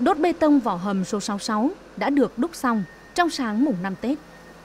Đốt bê tông vỏ hầm số 66 đã được đúc xong trong sáng mùng 5 Tết.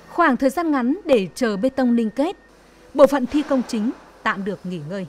Khoảng thời gian ngắn để chờ bê tông ninh kết, bộ phận thi công chính tạm được nghỉ ngơi.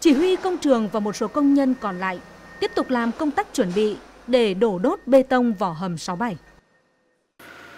Chỉ huy công trường và một số công nhân còn lại tiếp tục làm công tác chuẩn bị để đổ đốt bê tông vỏ hầm 67.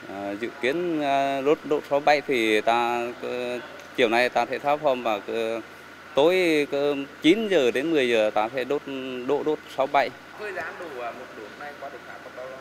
À, dự kiến à, đốt đốt 67 thì ta chiều nay ta sẽ tháo hôm và tối 9 giờ đến 10 giờ ta sẽ đốt độ đốt 67. Thời gian đổ à, một đốt này qua đốt khác bao lâu?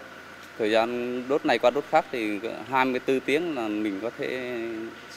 Thời gian đốt này qua đốt khác thì 24 tiếng là mình có thể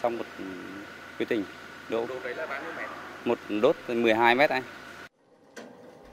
xong một quy trình đốt. Đốt đấy là bao nhiêu mét? Một đốt 12 mét anh.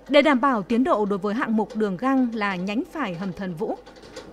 Để đảm bảo tiến độ đối với hạng mục đường găng là nhánh phải hầm Thần Vũ,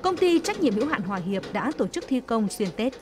công ty trách nhiệm hữu hạn Hòa Hiệp đã tổ chức thi công xuyên Tết.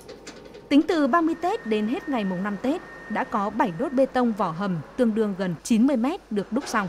Tính từ 30 Tết đến hết ngày mùng 5 Tết, đã có 7 đốt bê tông vỏ hầm tương đương gần 90 mét được đúc xong.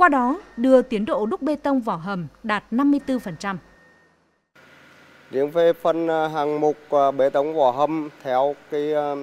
Qua đó, đưa tiến độ đúc bê tông vỏ hầm đạt 54%. Riêng về phần à, hạng mục à, bê tông vỏ hầm theo cái à,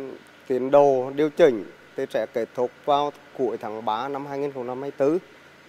tiến độ điều chỉnh thì sẽ kết thúc vào cuối tháng 3 năm 2024.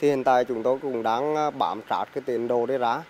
Thì hiện tại chúng tôi cũng đang bám sát cái tiến độ đề ra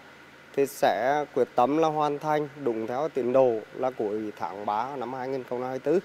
thì sẽ quyết tâm là hoàn thành đúng theo tiến độ là cuối tháng 3 năm 2024.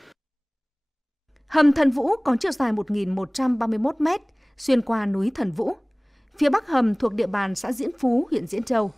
Hầm Thần Vũ có chiều dài 1.131 m, xuyên qua núi Thần Vũ. Phía bắc hầm thuộc địa bàn xã Diễn Phú, huyện Diễn Châu.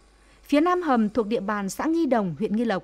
Phía nam hầm thuộc địa bàn xã Nghi Đồng, huyện Nghi Lộc.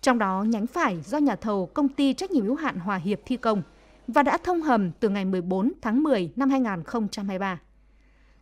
Trong đó nhánh phải do nhà thầu công ty trách nhiệm hữu hạn Hòa Hiệp thi công và đã thông hầm từ ngày 14 tháng 10 năm 2023.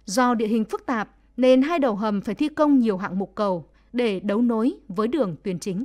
Do địa hình phức tạp nên hai đầu hầm phải thi công nhiều hạng mục cầu để đấu nối với đường tuyến chính.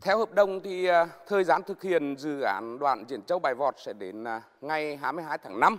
Theo hợp đồng thì à, thời gian thực hiện dự án đoạn Diễn Châu Bài Vọt sẽ đến à, ngày 22 tháng 5.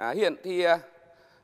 À, hiện thì à,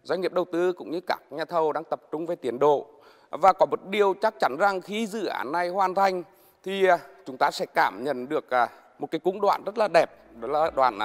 doanh nghiệp đầu tư cũng như các nhà thầu đang tập trung về tiến độ và có một điều chắc chắn rằng khi dự án này hoàn thành thì à, chúng ta sẽ cảm nhận được à, một cái cung đoạn rất là đẹp đó là đoạn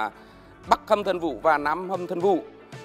Bắc Hầm Thần Vũ và Nam Hầm Thần Vũ.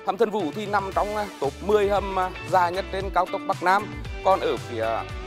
Hầm Thần Vũ thì nằm trong top 10 hầm dài nhất trên cao tốc Bắc Nam. Còn ở phía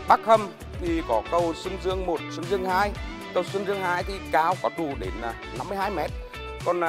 Bắc hầm thì có cầu Xuân Dương 1, Xuân Dương 2. Cầu Xuân Dương 2 thì cao có đủ đến 52 mét. Còn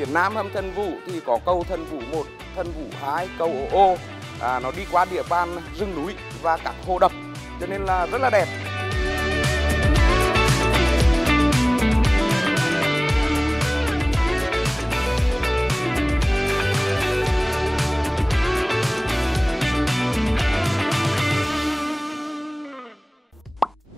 à, phía Nam hầm Thần Vũ thì có cầu Thần Vũ 1, Thần Vũ 2, cầu Ô Ô. À, nó đi qua địa bàn rừng núi và các hồ đập cho nên là rất là đẹp.